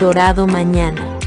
dorado mañana.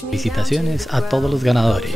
Felicitaciones a todos los ganadores.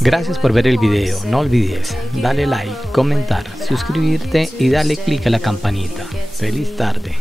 Gracias por ver el video, no olvides darle like, comentar, suscribirte y darle click a la campanita. Feliz tarde.